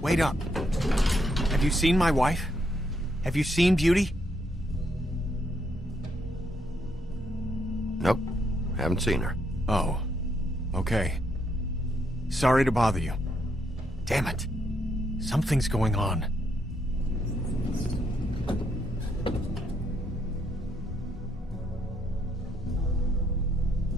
Wait up. Have you seen my wife? Have you seen Beauty? Nope. Haven't seen her. Oh. Okay. Sorry to bother you. Damn it. Something's going on.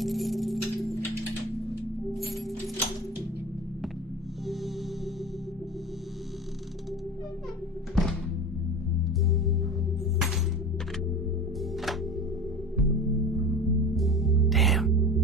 Damn,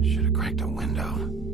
should have cracked a window.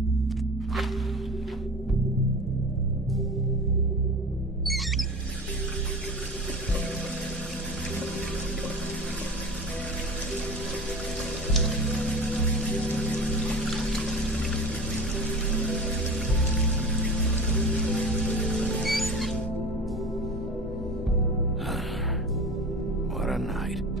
night.